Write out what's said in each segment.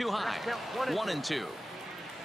too high. One and two.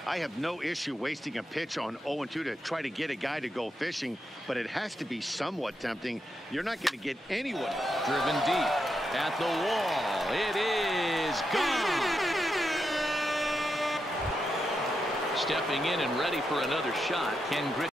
I have no issue wasting a pitch on 0-2 to try to get a guy to go fishing, but it has to be somewhat tempting. You're not going to get anyone. Driven deep at the wall. It is gone. Stepping in and ready for another shot, Ken Griffey.